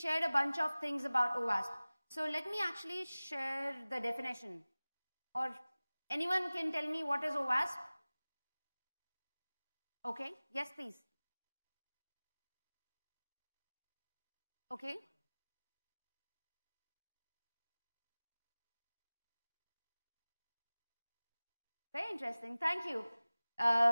shared a bunch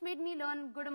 which made me learn good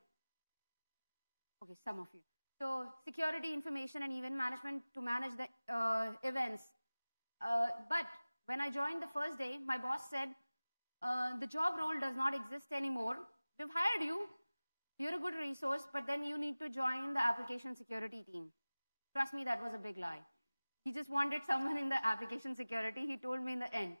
someone in the application security, he told me in the end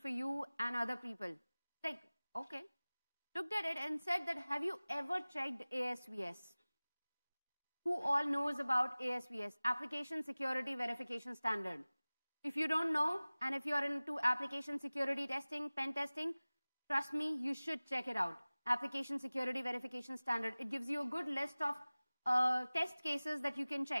Trust me, you should check it out. Application Security Verification Standard. It gives you a good list of uh, test cases that you can check.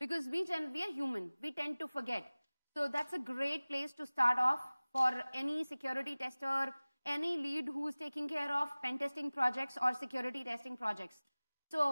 Because we, we are human. We tend to forget. So that's a great place to start off for any security tester, any lead who's taking care of pen testing projects or security testing projects. So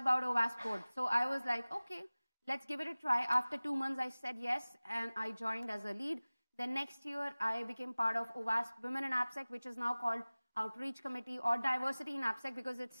about OWASP. So I was like, okay, let's give it a try. After two months, I said yes, and I joined as a lead. Then next year, I became part of OWASP Women in AppSec, which is now called Outreach Committee or Diversity in AppSec because it's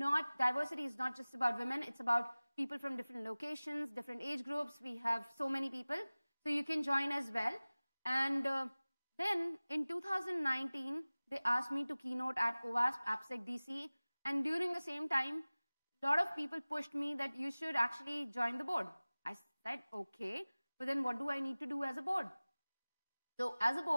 not, diversity is not just about women, it's about people from different locations, different age groups. We have so many people, so you can join as well.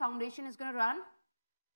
foundation is going to run,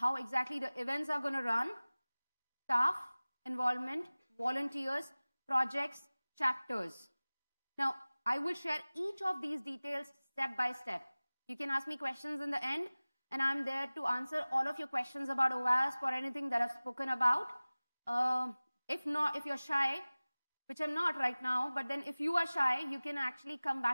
how exactly the events are going to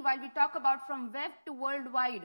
what we talk about from web to worldwide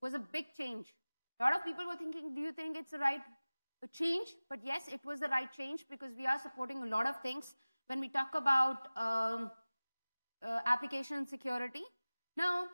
was a big change. A lot of people were thinking, do you think it's the right change? But yes, it was the right change because we are supporting a lot of things when we talk about um, uh, application security. Now,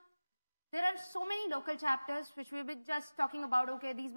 there are so many local chapters which we've been just talking about, okay, these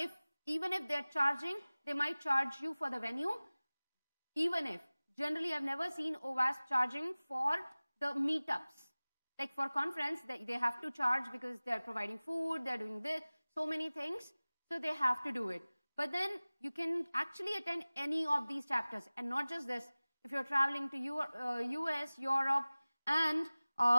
if even if they're charging, they might charge you for the venue. Even if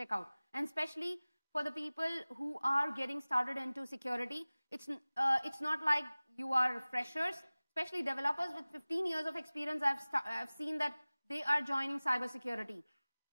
check out. And especially for the people who are getting started into security, it's, uh, it's not like you are freshers, especially developers with 15 years of experience, I've, I've seen that they are joining cybersecurity.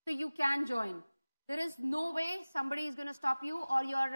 So you can join. There is no way somebody is going to stop you or your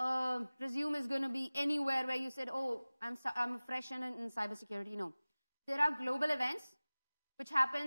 uh, resume is going to be anywhere where you said, oh, I'm, I'm fresh in, in cybersecurity. No. There are global events which happen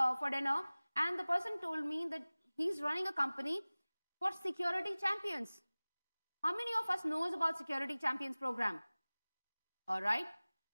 uh, for dinner and the person told me that he's running a company for security champions. How many of us knows about security champions program? All right.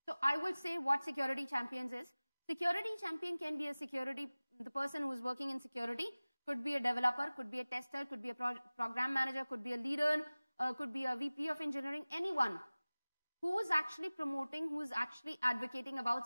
So I would say what security champions is. Security champion can be a security, the person who's working in security could be a developer, could be a tester, could be a program manager, could be a leader, uh, could be a VP of engineering, anyone who is actually promoting, who is actually advocating about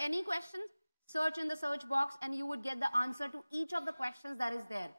any questions? search in the search box and you would get the answer to each of the questions that is there.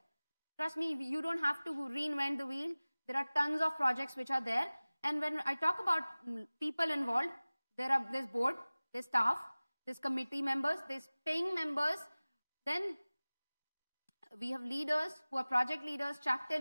Trust me, you don't have to reinvent the wheel. There are tons of projects which are there. And when I talk about people involved, there are this board, this staff, this committee members, these paying members. Then we have leaders who are project leaders, chapter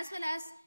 as with us,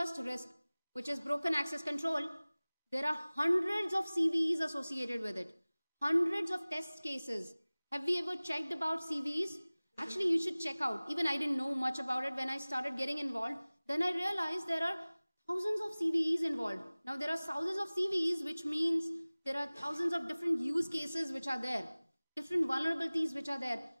hundreds of test cases. Have we ever checked about CVEs? Actually, you should check out. Even I didn't know much about it when I started getting involved. Then I realized there are thousands of CVEs involved. Now, there are thousands of CVEs, which means there are thousands of different use cases which are there, different vulnerabilities which are there.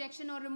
protection or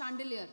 chandelier.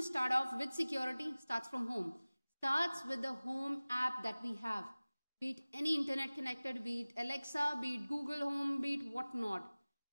start off with security, starts from home. Starts with the home app that we have. Be it any internet connected, be it Alexa, be it Google Home, be it whatnot.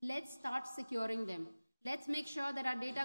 Let's start securing them. Let's make sure that our data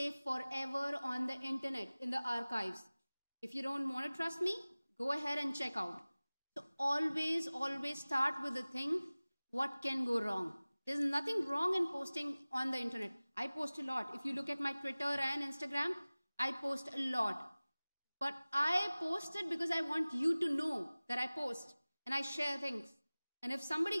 somebody